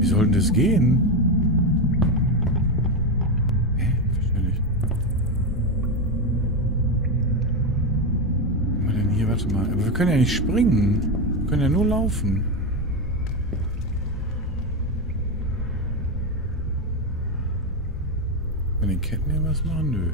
Wie soll denn das gehen? Warte mal. Aber wir können ja nicht springen. Wir können ja nur laufen. Kann den Ketten hier was machen? Nö.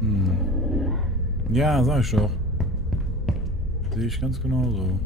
Hm. Ja, sag ich doch. Sehe ich ganz genau so.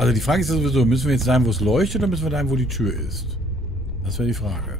Also die Frage ist ja sowieso, müssen wir jetzt dahin, wo es leuchtet, oder müssen wir dahin, wo die Tür ist? Das wäre die Frage.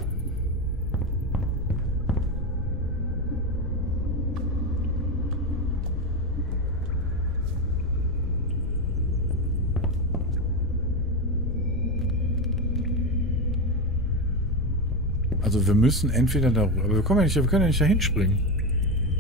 Also wir müssen entweder darüber... Aber wir, kommen ja nicht, wir können ja nicht da hinspringen.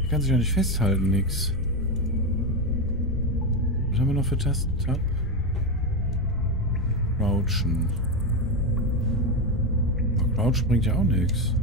Ich kann sich ja nicht festhalten, nix. Was haben wir noch für Tasten? Tab? Crouchen. Crouch bringt ja auch nichts.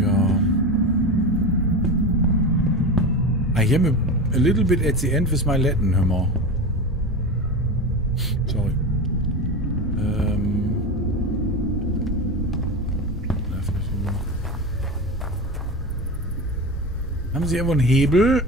Ja. I am a, a little bit at the end with my Latin, hör mal. Sorry. Ähm. Na, vielleicht irgendwo. Haben Sie irgendwo einen Hebel?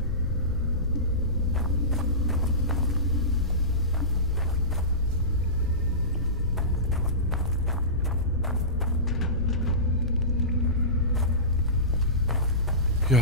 Ja.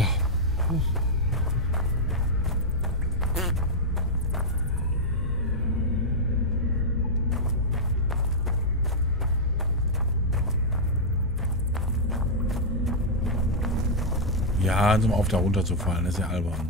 Ja, so mal auf da runterzufallen, ist ja albern.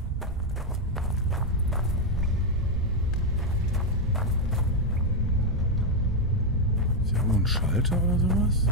Ist hier irgendwo ein Schalter oder sowas?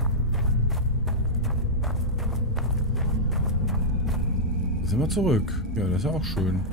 Sind wir zurück. Ja, das ist ja auch schön.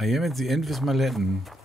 I am at the end with Maletten. Ja,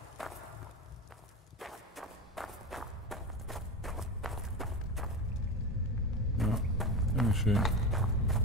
Dankeschön.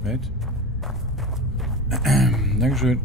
Nett. Dankeschön.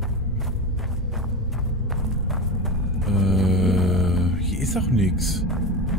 Äh, hier ist doch nichts.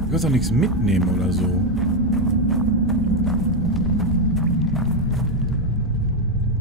Du kannst doch nichts mitnehmen oder so.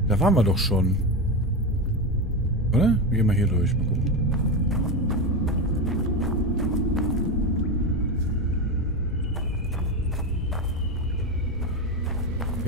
Da waren wir doch schon. Oder? Wir gehen mal hier durch. Mal gucken.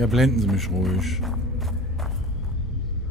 Ja, blenden Sie mich ruhig.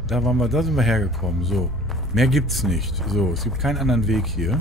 Da waren wir, da sind wir hergekommen. So. Mehr gibt's nicht. So, es gibt keinen anderen Weg hier.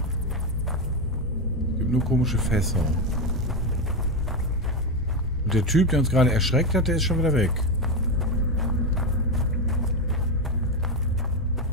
Es gibt nur komische Fässer. Und der Typ, der uns gerade erschreckt hat, der ist schon wieder weg.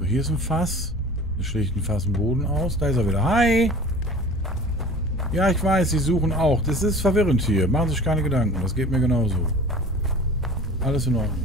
So, hier ist ein Fass. Hier schlägt ein Fass im Boden aus. Da ist er wieder. Hi! Ja, ich weiß, Sie suchen auch. Das ist verwirrend hier. Machen Sie sich keine Gedanken. Das geht mir genauso. Alles in Ordnung.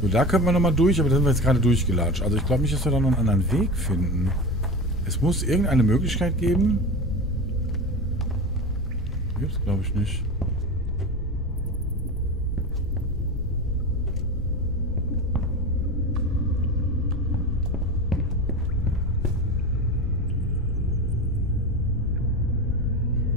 So, da könnten wir nochmal durch, aber da sind wir jetzt gerade durchgelatscht. Also ich glaube nicht, dass wir da noch einen anderen Weg finden. Es muss irgendeine Möglichkeit geben. Gibt es, glaube ich, nicht.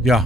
Ja.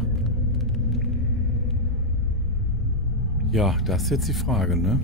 Ja, das ist jetzt die Frage, ne?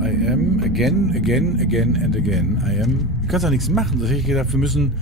Äh, I am again, again, again and again. I am. Du kannst ja nichts machen. Das hätte ich gedacht, wir müssen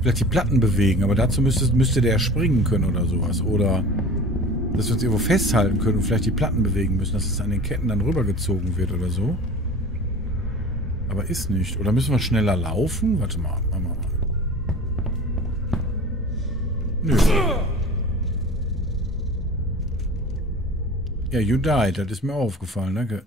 vielleicht die Platten bewegen, aber dazu müsste, müsste der springen können oder sowas. Oder dass wir uns irgendwo festhalten können und vielleicht die Platten bewegen müssen, dass es an den Ketten dann rübergezogen wird oder so. Aber ist nicht. Oder müssen wir schneller laufen? Warte mal. Machen wir mal. Nö. Ja, you died. Das ist mir auch aufgefallen. Danke.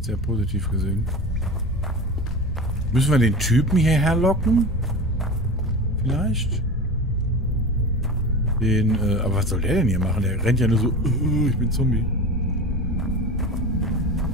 Sehr positiv gesehen. Müssen wir den Typen hierher locken? Vielleicht? Den, äh, aber was soll der denn hier machen? Der rennt ja nur so, uh, ich bin Zombie.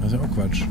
Das ist ja auch Quatsch.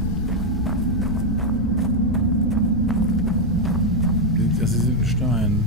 Das ist ein Stein.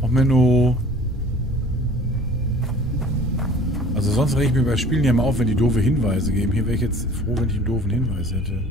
Auch Menno. Sonst rege ich mir bei Spielen ja mal auf, wenn die doofe Hinweise geben. Hier wäre ich jetzt froh, wenn ich einen doofen Hinweis hätte.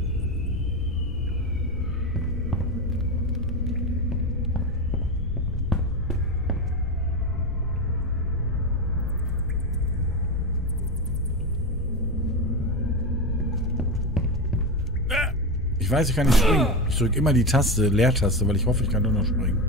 Ich weiß, ich kann nicht springen. Ich drücke immer die Taste, Leertaste, weil ich hoffe, ich kann nur noch springen.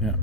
Ja.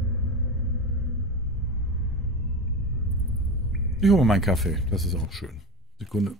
Ich hole meinen Kaffee. Das ist auch schön. Sekunde.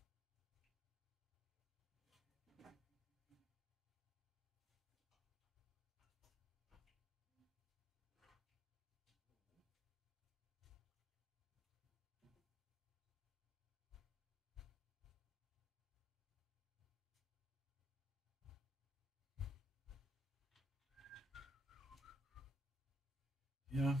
Ja.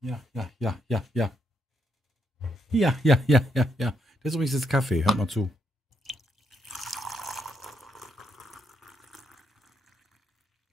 Ja, ja, ja, ja, ja. Ja, ja, ja, ja, ja. Das ist übrigens jetzt Kaffee. Hört mal zu.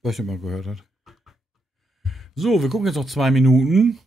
Was ich mal gehört hat. So, wir gucken jetzt noch zwei Minuten.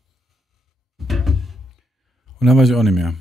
Und dann weiß ich auch nicht mehr.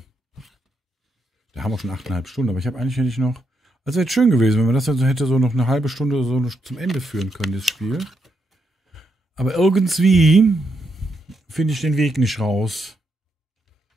Da haben wir schon achteinhalb Stunden, aber ich habe eigentlich hätte ich noch. Also wäre schön gewesen, wenn man das also hätte so noch eine halbe Stunde so zum Ende führen können, das Spiel. Aber irgendwie finde ich den Weg nicht raus.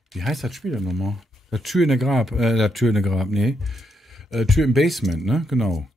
Wie heißt das Spiel denn nochmal? Der Tür in der Grab, äh, der Tür in der Grab, nee. Äh, Tür im Basement, ne? Genau.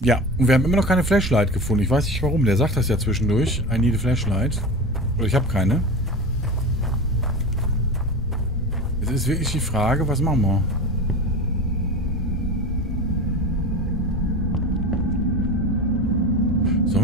Ja, und wir haben immer noch keine Flashlight gefunden. Ich weiß nicht warum. Der sagt das ja zwischendurch. I need a Flashlight. Oder ich habe keine. Jetzt ist wirklich die Frage, was machen wir?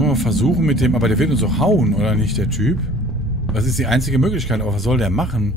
Wir mal versuchen mit dem... Aber der wird uns doch hauen, oder nicht, der Typ? Das ist die einzige Möglichkeit. Aber was soll der machen?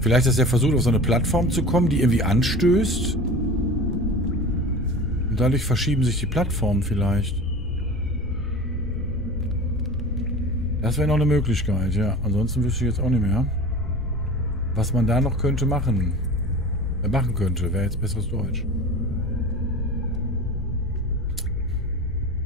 Vielleicht, dass er versucht, auf so eine Plattform zu kommen, die irgendwie anstößt? Und dadurch verschieben sich die Plattformen vielleicht. Das wäre noch eine Möglichkeit, ja. Ansonsten wüsste ich jetzt auch nicht mehr. Was man da noch könnte machen. Äh, machen könnte, wäre jetzt besseres Deutsch.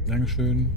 Dankeschön.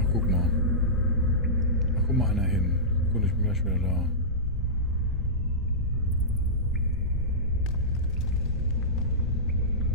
Ach, guck mal. Ach, guck mal einer hin. Gut, ich bin gleich wieder da.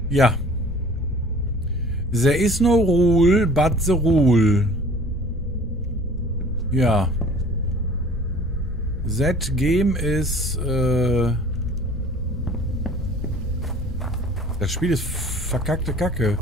Ja. There is no rule but the rule. Ja. That game ist, äh... Das Spiel ist verkackte Kacke.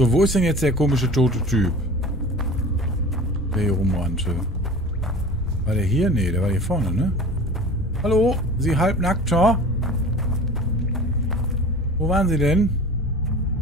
So, wo ist denn jetzt der komische tote Typ? Der hier rumrannte. War der hier? Nee, der war hier vorne, ne? Hallo? Sie halbnackter? Wo waren Sie denn?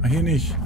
Ah, hier nicht.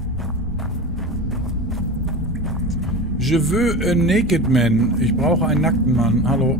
Je veux a naked man. Ich brauche einen nackten Mann. Hallo.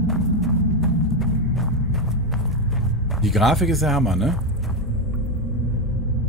Die Grafik ist der Hammer, ne?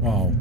Wow.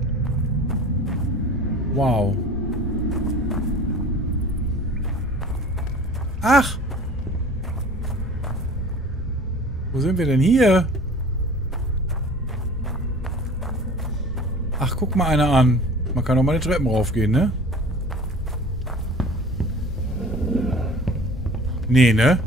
Wow. Ach! Wo sind wir denn hier? Ach, guck mal einer an. Man kann doch mal die Treppen raufgehen, ne? Nee, ne?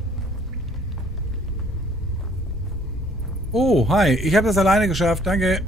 Oh, hi. Ich habe das alleine geschafft. Danke.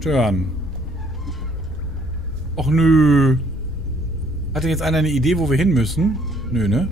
Turn. Och nö. Hat denn jetzt einer eine Idee, wo wir hin müssen? Nö, ne?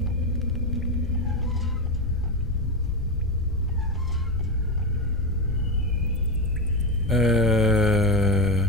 Äh.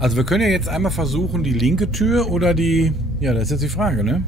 Also wir können ja jetzt einmal versuchen, die linke Tür oder die... Ja, das ist jetzt die Frage, ne?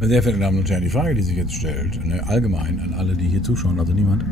Sehr verehrte Damen und Herren, die Frage, die sich jetzt stellt, ne, allgemein an alle, die hier zuschauen, also niemand,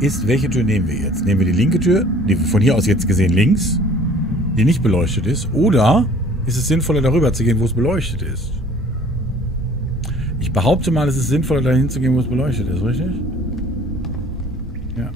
ist, welche Tür nehmen wir jetzt? Nehmen wir die linke Tür, die von hier aus jetzt gesehen links, die nicht beleuchtet ist, oder ist es sinnvoller, darüber zu gehen, wo es beleuchtet ist? Ich behaupte mal, es ist sinnvoller, dahin zu gehen, wo es beleuchtet ist, richtig? Ja.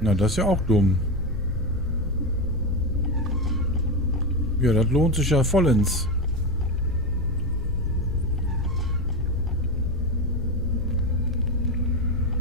Na, das ist ja auch dumm. Ja, das lohnt sich ja vollends.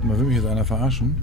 Mal will mich jetzt einer verarschen?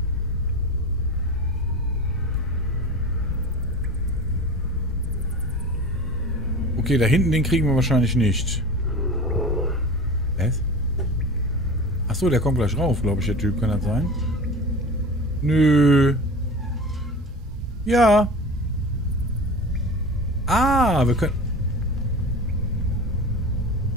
Okay, da hinten den kriegen wir wahrscheinlich nicht. Was? Achso, der kommt gleich rauf, glaube ich, der Typ. Kann das sein? Nö. Ja. Ah, wir können...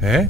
Hä?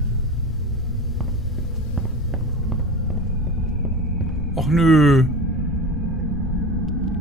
Ach nö.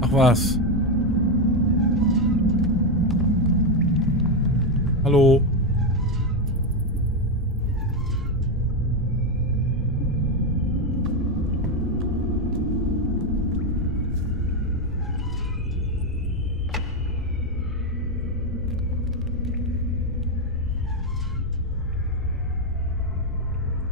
Ach was. Hallo.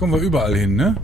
Kommen wir überall hin, ne?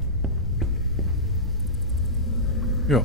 Ja.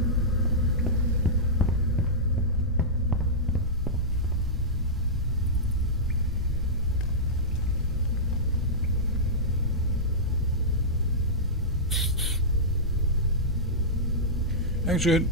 Dankeschön.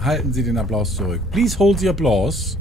Halten Sie den Applaus zurück. Please hold the applause.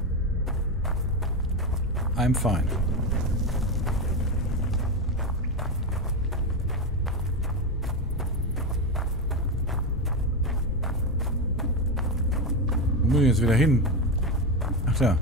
I'm fine. Muss ich jetzt wieder hin? Ach da.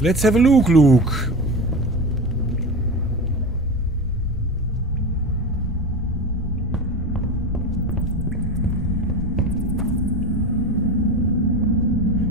Let's have a look, Luke.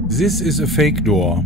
This is a fake door.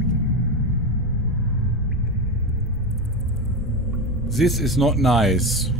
This is not nice.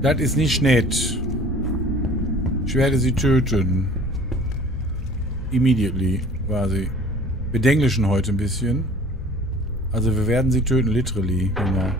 Das ist nicht nett. Ich werde sie töten. Immediately, quasi. Wir denglischen heute ein bisschen. Also wir werden sie töten, literally. Genau.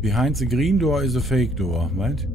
Behind the green door is a fake door, right?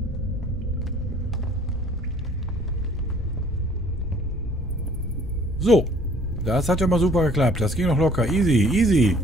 So. Das hat ja mal super geklappt. Das ging doch locker. Easy, easy.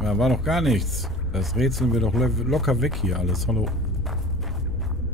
Ja, war doch gar nichts. Das rätseln wir doch locker weg hier alles. Hallo.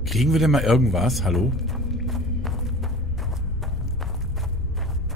Kriegen wir denn mal irgendwas? Hallo?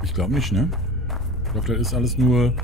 Ich glaube nicht, ne? Ich glaube, das ist alles nur...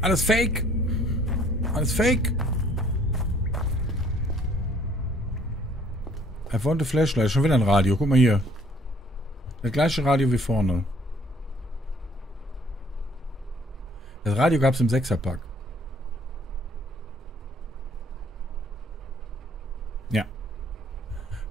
Alles Fake! Alles Fake! I want a flashlight. Schon wieder ein Radio. Guck mal hier. Das gleiche Radio wie vorne. Das Radio gab es im Sechserpack. Ja.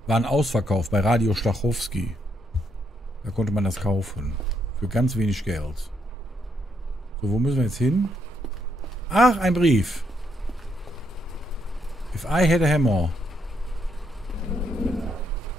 War ein Ausverkauf bei Radio Stachowski. Da konnte man das kaufen. Für ganz wenig Geld. So, wo müssen wir jetzt hin? Ach, ein Brief. If I had a hammer.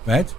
Was?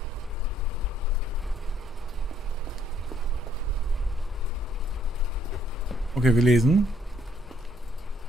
Okay, wir lesen.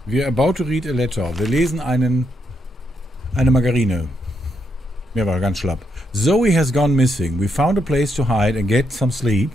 Wir about to read a letter. Wir lesen einen eine Margarine. Mir war ganz schlapp. Zoe has gone missing. We found a place to hide and get some sleep.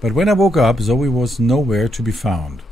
But when I woke up, Zoe was nowhere to be found.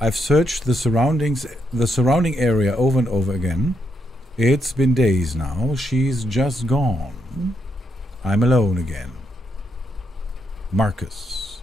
I've searched the surroundings, the surrounding area over and over again. It's been days now. She's just gone. I'm alone again. Marcus.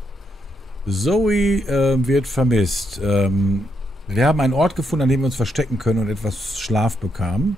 Zoe äh, wird vermisst. Ähm, wir haben einen Ort gefunden, an dem wir uns verstecken können und etwas Schlaf bekamen.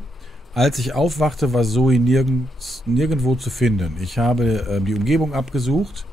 Als ich aufwachte, war Zoe nirgends, nirgendwo zu finden. Ich habe äh, die Umgebung abgesucht.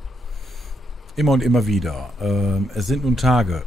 Immer und immer wieder. Ähm, es sind nun Tage.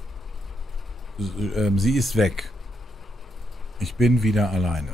Ähm, sie ist weg. Ich bin wieder alleine.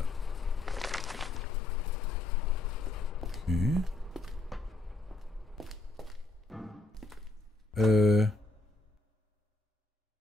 Okay. Äh.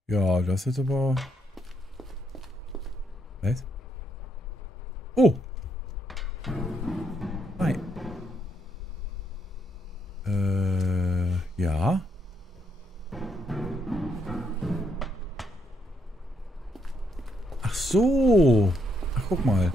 Ja, das ist aber... Was? Oh! Hi. Äh, ja. Ach so. Ach, guck mal.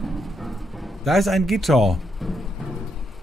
Da ist ein Gitter.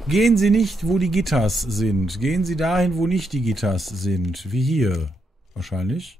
Gehen Sie nicht, wo die Gitters sind. Gehen Sie dahin, wo nicht die Gitters sind. Wie hier. Wahrscheinlich.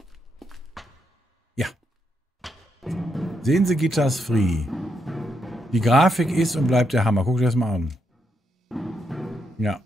Ja. Sehen Sie Gitters free. Die Grafik ist und bleibt der Hammer. Guck dir das mal an. Ja.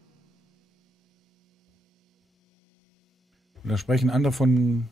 Und da sprechen andere von...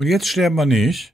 Und jetzt sterben wir nicht.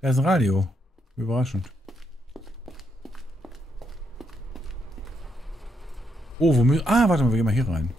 Da ist ein Radio. Überraschend. Oh, wo müssen... Ah, warte mal, wir gehen mal hier rein.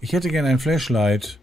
Ich hätte gerne ein Flashlight.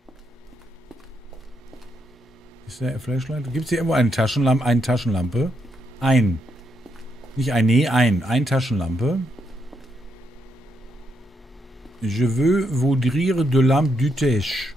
Ist der Flashlight? Gibt es hier irgendwo eine Taschenlampe? Eine Taschenlampe? Ein. Nicht ein, nee, ein. Ein Taschenlampe. Je veux voudrir de lampe du Tisch.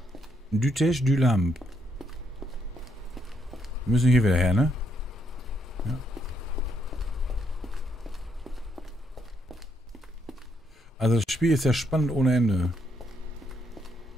Du Tisch, du lampe. Wir müssen hier wieder her, ne? Ja. Also das Spiel ist ja spannend ohne Ende.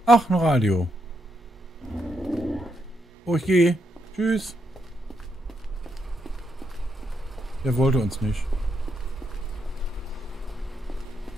Ach, ein Radio. Oh, ich gehe. Tschüss. Der wollte uns nicht.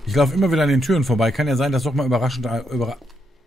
Ich laufe immer wieder an den Türen vorbei. Kann ja sein, dass doch mal überraschend, überra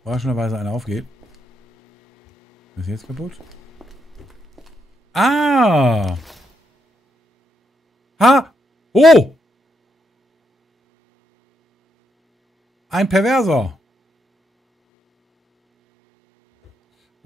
überraschenderweise einer aufgeht. Ist jetzt kaputt? Ah! Ha! Oh! Ein Perverser.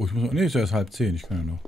Oh, ich muss noch. Nee, ist ja erst halb zehn. Ich kann ja noch.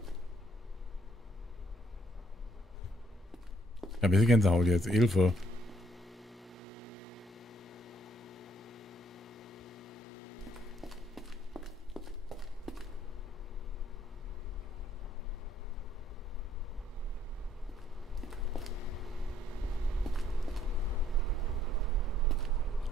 Habe ein bisschen Gänsehaut jetzt. Hilfe.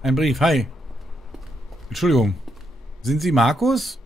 Ein Brief. Hi. Entschuldigung. Sind Sie Markus?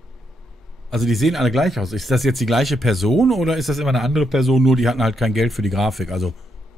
Also die sehen alle gleich aus. Ist das jetzt die gleiche Person oder ist das immer eine andere Person, nur die hatten halt kein Geld für die Grafik, also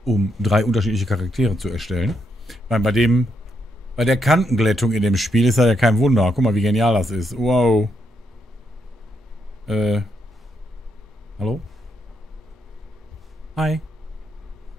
um drei unterschiedliche Charaktere zu erstellen. Weil bei dem, bei der Kantenglättung in dem Spiel ist das ja kein Wunder. Guck mal, wie genial das ist. Wow. Äh. Hallo? Hi.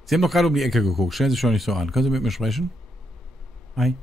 Sie haben doch gerade um die Ecke geguckt. Stellen Sie sich schon nicht so an. Können Sie mit mir sprechen? Hi.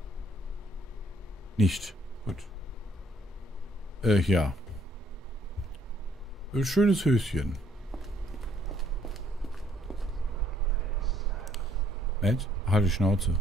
Nicht. Gut. Äh, ja. Schönes Höschen. Mensch, halt die Schnauze.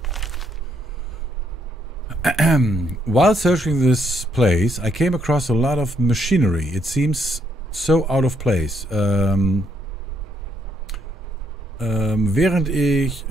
While searching this place, I came across a lot of machinery. It seems so out of place. Ähm, ähm, während ich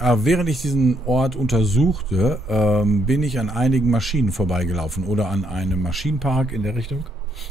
ah, während ich diesen Ort untersuchte, ähm, bin ich an einigen Maschinen vorbeigelaufen oder an einem Maschinenpark in der Richtung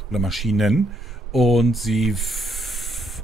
oder Maschinen und sie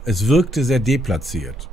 es wirkte sehr deplatziert.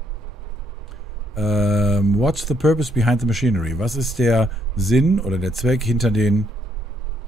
Ähm, what's the purpose behind the machinery? Was ist der Sinn oder der Zweck hinter den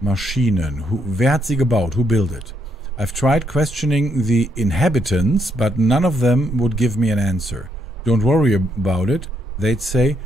Maschinen? Who, wer hat sie gebaut? Who built it? I've tried questioning the inhabitants, but none of them would give me an answer. Don't worry about it, they'd say.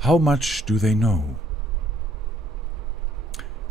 How much do they know?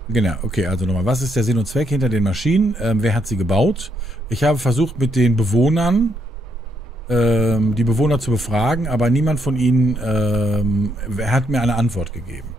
Genau, okay, also nochmal. Was ist der Sinn und Zweck hinter den Maschinen? Ähm, wer hat sie gebaut? Ich habe versucht, mit den Bewohnern ähm, die Bewohner zu befragen, aber niemand von ihnen ähm, hat mir eine Antwort gegeben.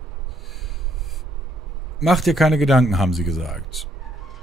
Macht dir keine Gedanken, haben sie gesagt.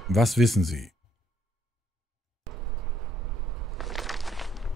Was wissen sie?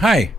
Hi.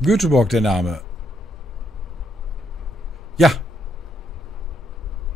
Göteborg der Name. Ja.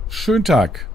Schönen Tag.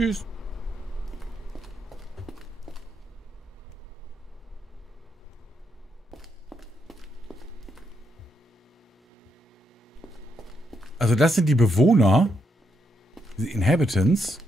Tschüss. Also das sind die Bewohner, die Inhabitants.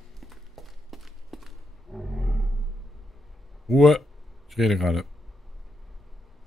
Ruhe. Ich rede gerade.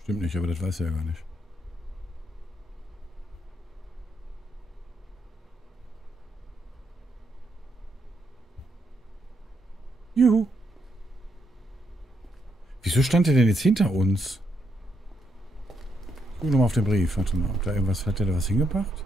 Stimmt nicht, aber das weiß er ja gar nicht. Juhu. Wieso stand der denn jetzt hinter uns? Guck nochmal auf den Brief. Warte mal, ob da irgendwas... Hat der da was hingebracht?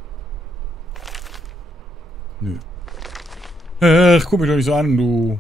Nö. Ach, guck mich doch nicht so an, du.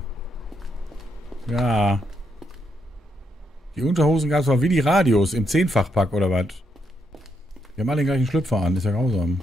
Ja. Die Unterhosen gab es mal wie die Radios im Zehnfachpack oder was? Die haben alle den gleichen Schlüpfer an. Ist ja grausam.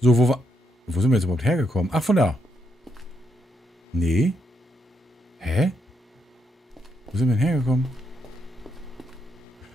So, wo. Wo sind wir jetzt überhaupt hergekommen? Ach, von da. Nee. Hä? Wo sind wir denn hergekommen?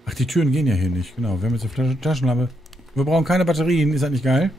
Ach, die Türen gehen ja hier nicht. Genau, wir haben jetzt eine Taschenlampe. Wir brauchen keine Batterien. Ist das nicht geil?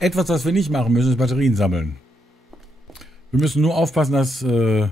Etwas, was wir nicht machen müssen, ist Batterien sammeln. Wir müssen nur aufpassen, dass äh,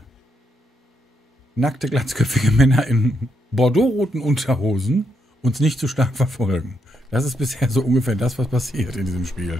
nackte, glatzköpfige Männer in bordeauxroten Unterhosen uns nicht zu stark verfolgen. Das ist bisher so ungefähr das, was passiert in diesem Spiel.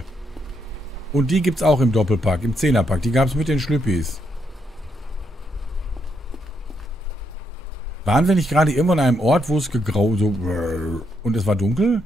Und die gibt es auch im Doppelpack, im Zehnerpack. Die gab es mit den Schlüppis. Waren wir nicht gerade irgendwo an einem Ort, wo es gegrau so und es war dunkel?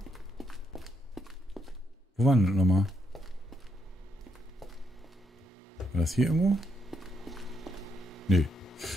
Wo waren wir nochmal? War das hier irgendwo? Nee.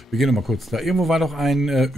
Wir gehen nochmal kurz. Da irgendwo war doch ein, äh,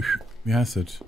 wie heißt das?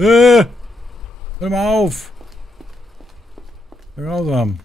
Äh, hör mal auf. Grausam.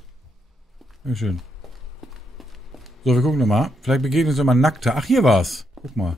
Dankeschön. So, wir gucken nochmal. Vielleicht begegnen uns nochmal Nackte. Ach, hier war's. Guck mal.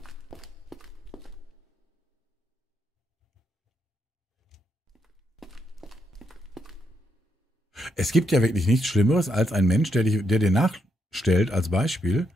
Es gibt ja wirklich nichts Schlimmeres als ein Mensch, der, dich, der dir nachstellt als Beispiel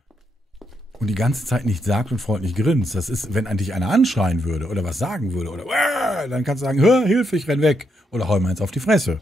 und die ganze Zeit nicht sagt und freundlich grinst. Das ist, wenn an dich einer anschreien würde oder was sagen würde oder dann kannst du sagen, Hör, Hilfe, ich renn weg oder hau mir eins auf die Fresse.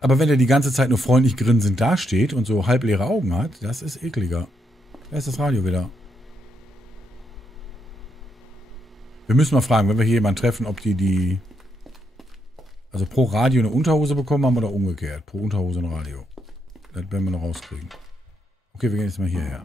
Aber wenn der die ganze Zeit nur freundlich grinsend dasteht und so halbleere Augen hat, das ist ekliger. Da ist das Radio wieder. Wir müssen mal fragen, wenn wir hier jemanden treffen, ob die die... Also pro Radio eine Unterhose bekommen haben oder umgekehrt. Pro Unterhose ein Radio. Das werden wir noch rauskriegen. Okay, wir gehen jetzt mal hierher.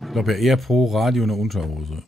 Ich glaube ja eher pro Radio eine Unterhose.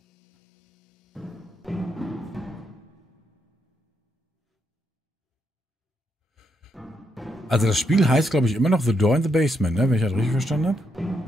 Also das Spiel heißt, glaube ich, immer noch The Door in the Basement, ne? wenn ich das richtig verstanden habe.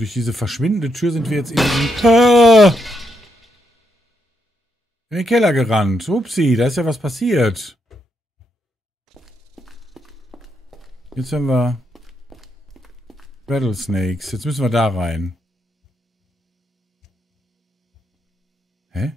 Durch diese verschwindende Tür sind wir jetzt in den, ah, in den Keller gerannt. Upsi, da ist ja was passiert. Jetzt haben wir Rattlesnakes. Jetzt müssen wir da rein. Hä?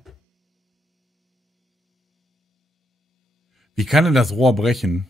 Wie kann denn das Rohr brechen?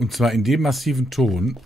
Und zwar in dem massiven Ton.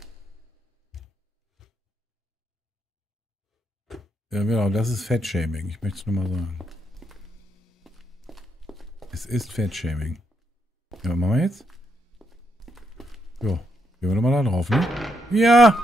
Ja, genau, das ist Fettshaming. Ich möchte es nur mal sagen. Es ist Fettshaming. Ja, was machen wir jetzt? Jo, gehen wir nochmal da drauf, ne? Ja!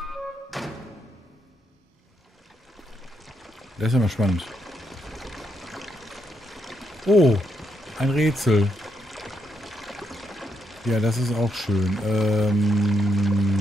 Das ist ja mal spannend. Oh, ein Rätsel. Ja, das ist auch schön. Ähm...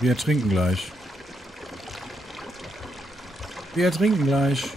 Wir ertrinken gleich. Wir ertrinken gleich.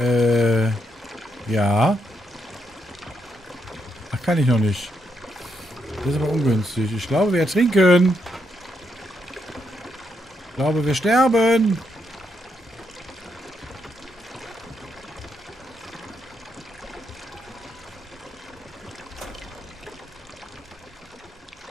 Äh, ja. Ach, kann ich noch nicht. Das ist aber ungünstig. Ich glaube, wir ertrinken. Ich glaube, wir sterben.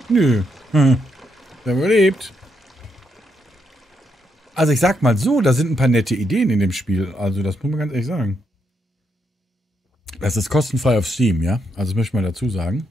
Nö. Hm. Wir haben überlebt. Also ich sag mal so, da sind ein paar nette Ideen in dem Spiel. Also das muss man ganz ehrlich sagen. Das ist kostenfrei auf Steam, ja? Also das möchte ich mal dazu sagen.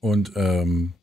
Und, ähm...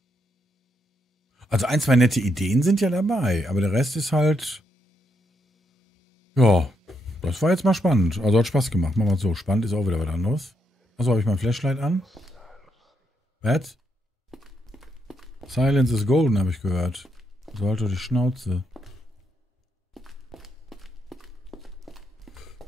Also ein, zwei nette Ideen sind ja dabei. Aber der Rest ist halt... Ja, das war jetzt mal spannend. Also hat Spaß gemacht. Machen wir so. Spannend ist auch wieder was anderes. Also habe ich mein Flashlight an. Was? Silence is golden, habe ich gehört. Sollte die Schnauze.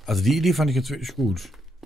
Also die Idee fand ich jetzt wirklich gut.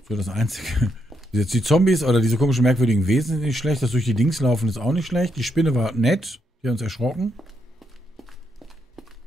So das Einzige. Jetzt die Zombies oder diese komischen merkwürdigen Wesen sind nicht schlecht. Das durch die Dings laufen ist auch nicht schlecht. Die Spinne war nett. Die hat uns erschrocken.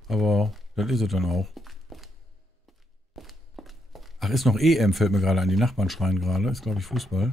Aber das ist es dann auch. Ach, ist noch EM, fällt mir gerade an. Die Nachbarn schreien gerade. Ist, glaube ich, Fußball.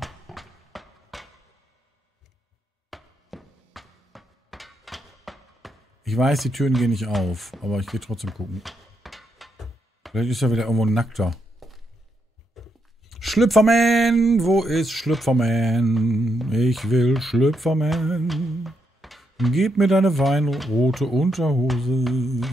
Ich weiß, die Türen gehen nicht auf, aber ich gehe trotzdem gucken. Vielleicht ist ja wieder irgendwo Nackter. Schlüpferman! Wo ist Schlüpferman? Ich will Schlüpferman. Gib mir deine weinrote Unterhose,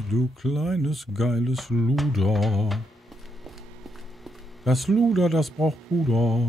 du kleines geiles Luder. Das Luder, das braucht Puder.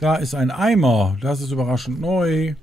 Da ist ein Eimer. Das ist überraschend neu.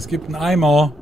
Es gibt einen Eimer.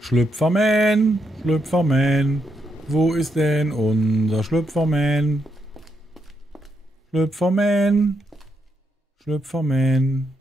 Schlüpferman, Schlüpferman. Wo ist denn unser Schlüpferman? Schlüpferman, Schlüpferman.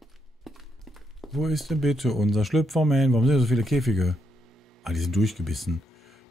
Wo ist denn bitte unser Schlüpferman? Warum sind hier so viele Käfige? Ah, die sind durchgebissen.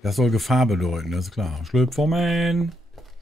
Das soll Gefahr bedeuten, das ist klar. Schlüpferman,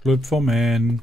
Schlüpferman.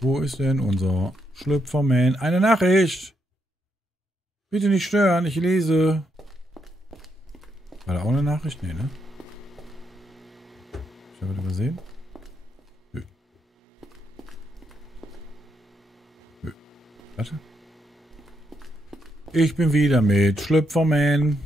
Wo ist denn unser Schlüpferman? Eine Nachricht! Bitte nicht stören, ich lese. War da auch eine Nachricht? Nee, ne? Ich habe übersehen. Nö. Nö. Warte. Ich bin wieder mit Schlüpferman.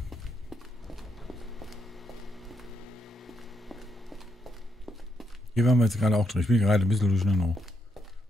Hier waren wir jetzt gerade auch drin. Ich bin gerade ein bisschen durcheinander.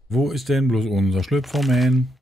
Wo ist denn bloß unser Schlüpferman?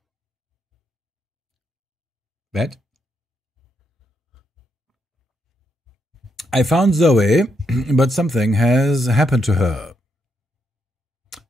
I found Zoe, but something has happened to her.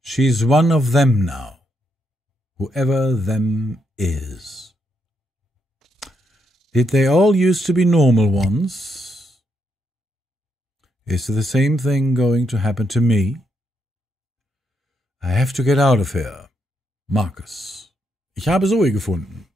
She's one of them now, whoever them is. Did they all used to be normal ones? Is the same thing going to happen to me? I have to get out of here. Marcus. Ich habe Zoe gefunden.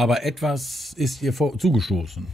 Aber etwas ist ihr vor, zugestoßen.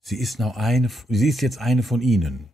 Sie ist noch eine, sie ist jetzt eine von ihnen.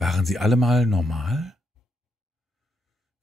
Waren sie alle mal normal?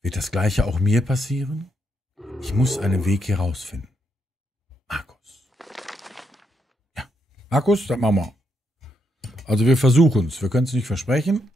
Wird das gleiche auch mir passieren? Ich muss einen Weg hier rausfinden. Markus. Ja, Markus, das machen wir. Also wir versuchen es. Wir können es nicht versprechen.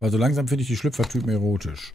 Weil so langsam finde ich die Schlüpfertypen erotisch.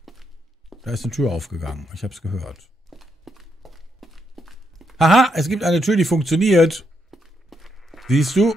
Da ist eine Tür aufgegangen. Ich habe es gehört. Aha, es gibt eine Tür, die funktioniert. Siehst du,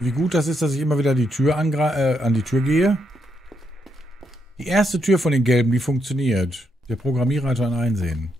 wie gut das ist, dass ich immer wieder die Tür äh, an die Tür gehe? Die erste Tür von den gelben, die funktioniert. Der Programmierer hat ein Einsehen.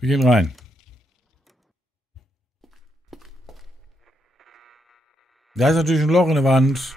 Wir gehen rein. Da ist natürlich ein Loch in der Wand.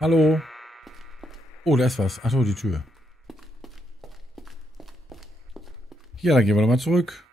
Hallo. Oh, da ist was. Achso, die Tür. Ja, dann gehen wir nochmal zurück.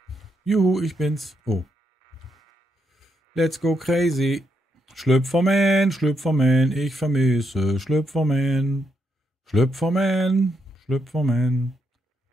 Juhu, ich bin's. Oh. Let's go crazy. Schlüpferman, Schlüpferman, ich vermisse Schlüpferman. Schlüpferman, Schlüpferman.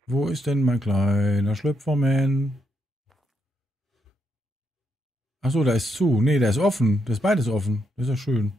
Wo ist denn mein kleiner Schlüpferman? Achso, da ist zu. Nee, da ist offen. Das ist beides offen. Das ist ja schön.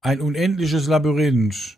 Ein unendliches Labyrinth.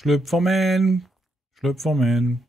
Schlüpferman. Schlüpferman.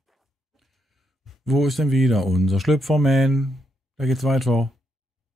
Wo ist denn wieder unser Schlüpferman? Da geht's weiter.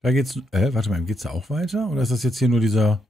Da geht's. Äh, warte mal, geht's da auch weiter? Oder ist das jetzt hier nur dieser.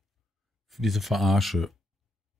Diese Verarsche?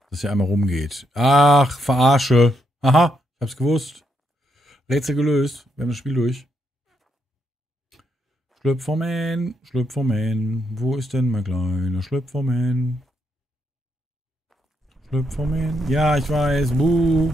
Dass hier einmal rumgeht. Ach, Verarsche. Aha, ich hab's gewusst. Rätsel gelöst. Wir haben das Spiel durch. Schlüpferman, Schlüpferman. Wo ist denn mein kleiner Schlüpferman? Schlüpferman. Ja, ich weiß. Buh.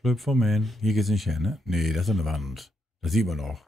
Schlüpferman. Hier geht's nicht her, ne? Nee, das ist eine Wand. Das sieht man noch.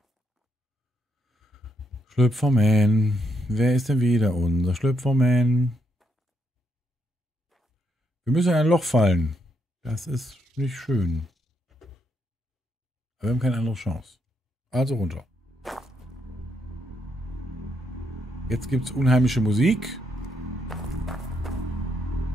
Schlüpferman. Wer ist denn wieder unser Schlüpferman? Wir müssen in ein Loch fallen. Das ist nicht schön. Aber wir haben keine andere Chance. Also runter. Jetzt gibt es unheimliche Musik.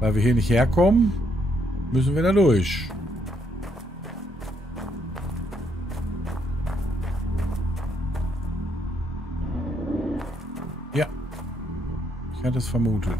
Weil wir hier nicht herkommen, müssen wir da durch. Ja. Ich hatte es vermutet.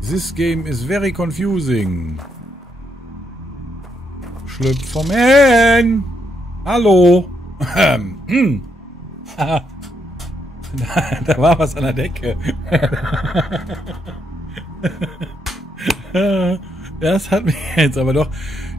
This game is very confusing. Schlüpferman! Hallo! Hm. da, da war was an der Decke. das hat mich jetzt aber doch.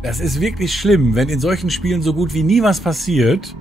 Das ist wirklich schlimm, wenn in solchen Spielen so gut wie nie was passiert.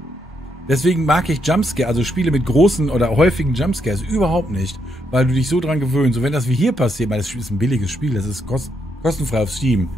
Deswegen mag ich Jumpscare, also Spiele mit großen oder häufigen Jumpscares überhaupt nicht, weil du dich so dran gewöhnst. So wenn das wie hier passiert, weil das ist ein billiges Spiel, das ist kost kostenfrei auf Steam,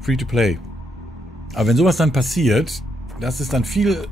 free to play. Aber wenn sowas dann passiert, das ist dann viel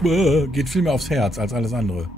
geht viel mehr aufs Herz als alles andere.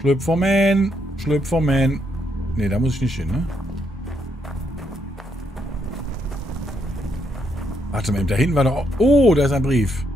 Schlüpferman, Schlüpferman. Ne, da muss ich nicht hin, ne? Warte mal, da hinten war doch... Oh, da ist ein Brief.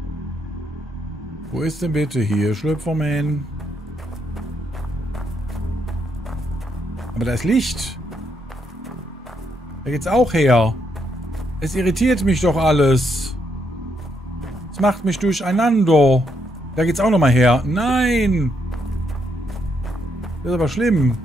Wo ist denn bitte hier Schlüpferman? Aber da ist Licht. Da geht's auch her. Es irritiert mich doch alles. Es macht mich durcheinander. Da geht's auch nochmal her. Nein! Das ist aber schlimm.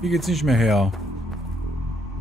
Hier geht's nicht mehr her.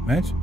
Matt?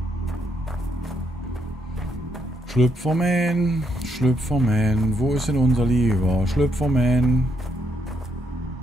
Schlüpferman, Schlüpferman. Wo ist denn unser Lieber? Schlüpferman.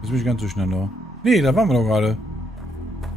Jetzt bin ich ganz durcheinander. Nee, da waren wir doch gerade.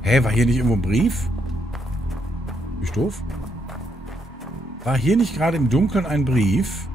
Hä, war hier nicht irgendwo ein Brief? Bin ich doof? War hier nicht gerade im Dunkeln ein Brief?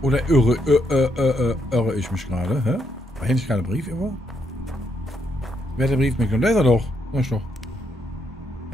Oder irre, irre, irre, irre ich mich gerade? Hä? War hier nicht gerade Brief irgendwo? Wer hat den Brief mitgenommen? Da ist er doch. Da ist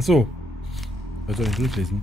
doch. Was soll ich den Brief lesen?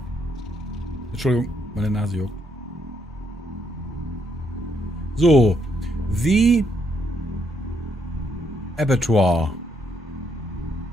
Entschuldigung, meine Nase juckt. So. The Abattoir.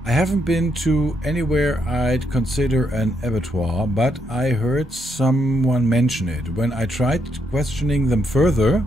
I haven't been to anywhere I'd consider an abattoir, but I heard someone mention it. When I tried questioning them further,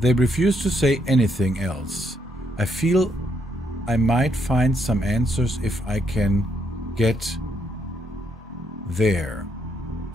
they refused to say anything else. I feel I might find some answers if I can get there.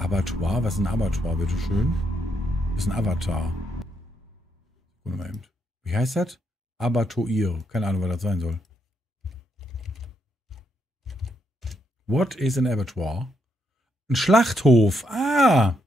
Abattoir? Was ist ein Abattoir, bitteschön? Was ist ein Avatar? Wie heißt das? Abattoir. Keine Ahnung, was das sein soll. What is an abattoir? Ein Schlachthof. Ah.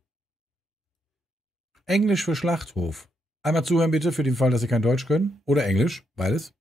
Englisch für Schlachthof. Einmal zuhören bitte, für den Fall, dass Sie kein Deutsch können. Oder Englisch, beides.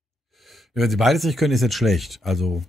Wenn Sie beides nicht können, ist jetzt schlecht. Also,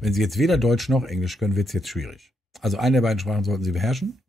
wenn Sie jetzt weder Deutsch noch Englisch können, wird es jetzt schwierig. Also eine der beiden Sprachen sollten Sie beherrschen.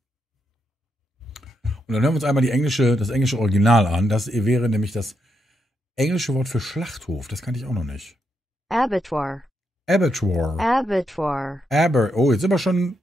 Und dann hören wir uns einmal die englische, das englische Original an. Das wäre nämlich das englische Wort für Schlachthof. Das kannte ich auch noch nicht. Abattoir. Abattoir. Abattoir. Aber, oh, jetzt sind wir schon,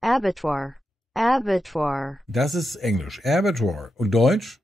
Abattoir. Abattoir. das ist Englisch. Abattoir. Und Deutsch?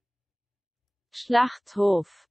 Schlachthof.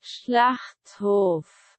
Schlachthof.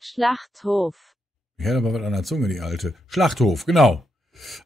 Schlachthof. Die hat aber was an der Zunge, die alte. Schlachthof, genau.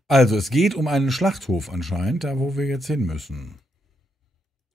Also, es geht um einen Schlachthof anscheinend, da wo wir jetzt hin müssen.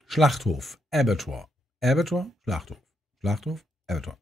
Schlachthof, Abattoir. Abattoir, Schlachthof. Schlachthof, Abattoir.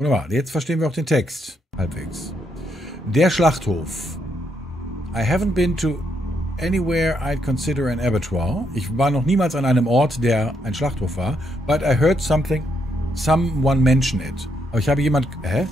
Wunderbar, jetzt verstehen wir auch den Text. Halbwegs. Der Schlachthof. I haven't been to anywhere I'd consider an abattoir. Ich war noch niemals an einem Ort, der ein Schlachthof war. But I heard something, someone mention it. Aber ich habe jemand, hä?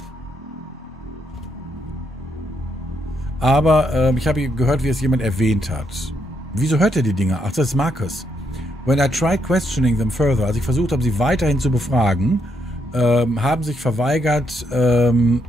Aber ähm, ich habe gehört, wie es jemand erwähnt hat. Wieso hört er die Dinge? Ach, das ist Marcus. When I tried questioning them further, als ich versucht habe, sie weiterhin zu befragen, ähm, haben sich verweigert, ähm,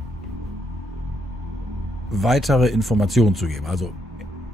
weitere Informationen zu geben. Also,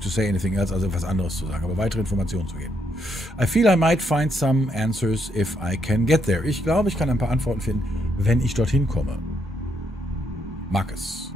to say anything else, also etwas anderes zu sagen, aber weitere Informationen zu geben. I feel I might find some answers if I can get there. Ich glaube, ich kann ein paar Antworten finden, wenn ich dorthin komme. Marcus.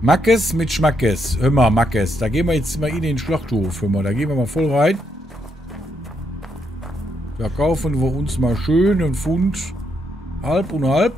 Mackes mit Schmackes. Hör mal, Mackes. Da gehen wir jetzt mal in den Schlachthof. Hör mal, da gehen wir mal voll rein. Da kaufen wir uns mal schön einen Pfund halb und halb.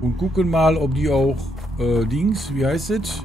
Und gucken mal, ob die auch äh, Dings, wie heißt es?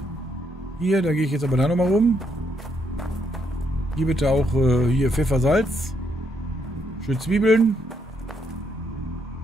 Hier, da gehe ich jetzt aber da nochmal rum. Hier bitte auch äh, hier Pfeffer. Schön Zwiebeln.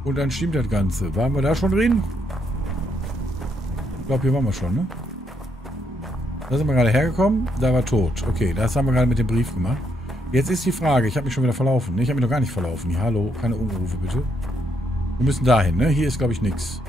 Und dann stimmt das Ganze. Waren wir da schon drin? Ich glaube, hier waren wir schon, ne? Da sind wir gerade hergekommen. Da war tot. Okay, das haben wir gerade mit dem Brief gemacht. Jetzt ist die Frage, ich habe mich schon wieder verlaufen. Ne, ich habe mich noch gar nicht verlaufen. Ja, hallo, keine Unrufe bitte. Wir müssen dahin, ne? Hier ist, glaube ich, nichts.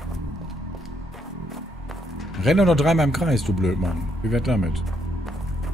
Renn doch noch dreimal im Kreis, du Blödmann. Wie wird damit?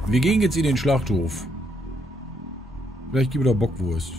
Wir gehen jetzt in den Schlachthof. Vielleicht gib mir doch Bockwurst.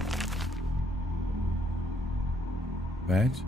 Was?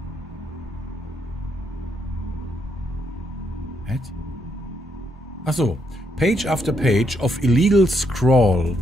Was? Ach so. Page after page of illegal scrawl.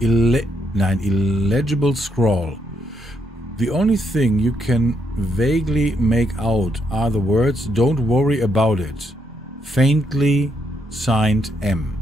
Ille nein, illegible scrawl. The only thing you can vaguely make out are the words Don't worry about it. Faintly signed M.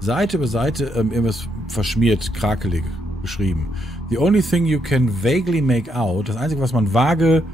Seite über Seite ähm, irgendwas verschmiert, krakelig geschrieben. The only thing you can vaguely make out, das Einzige, was man vage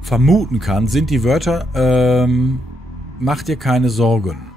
vermuten kann, sind die Wörter ähm, Mach dir keine Sorgen.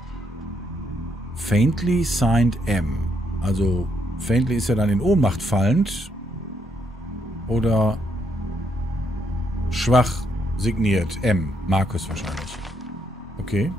Faintly signed M. Also faintly ist ja dann in Ohnmacht fallend. Oder schwach signiert M. Markus wahrscheinlich. Okay.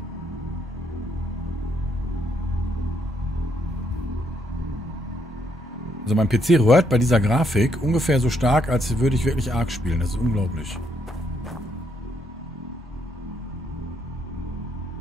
Also mein PC rührt bei dieser Grafik ungefähr so stark, als würde ich wirklich arg spielen. Das ist unglaublich.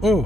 Oh.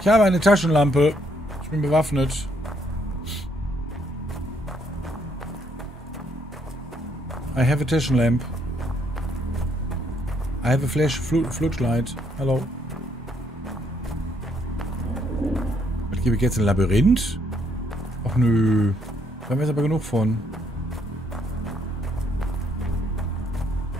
Ich habe eine Taschenlampe. Ich bin bewaffnet. I have a Taschenlamp. I have a flash flu flashlight. Hallo. Was gebe ich jetzt ein Labyrinth? Ach nö. Da haben wir jetzt aber genug von.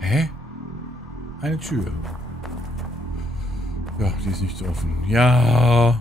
Hä? Eine Tür. Ja, die ist nicht offen. Ja.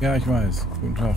Ja, ich weiß. Guten Tag.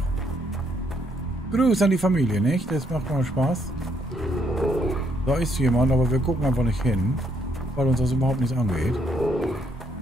Gruß an die Familie, nicht? Das macht mal Spaß. Da ist jemand, aber wir gucken einfach nicht hin, weil uns das überhaupt nichts angeht.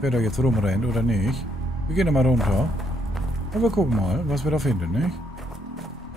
Wer da jetzt rumrennt oder nicht. Wir gehen mal runter. Und wir gucken mal, was wir da finden, nicht?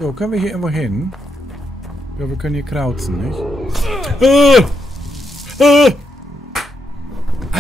So, können wir hier irgendwo hin? Ja, wir können hier krauzen, nicht? Ah! Ah!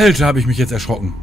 Alter, habe ich mich jetzt erschrocken.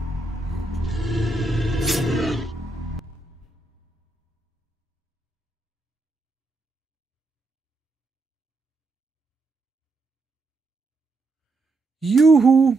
Juhu.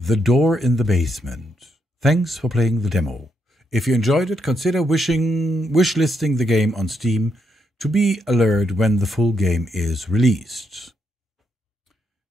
The Door in the Basement. Thanks for playing the demo. If you enjoyed it, consider wishing wishlisting the game on Steam To be alert when the full game is released.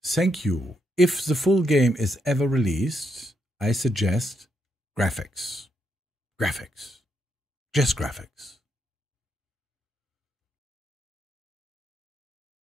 Thank you. If the full game is ever released, I suggest graphics. Graphics. Just graphics.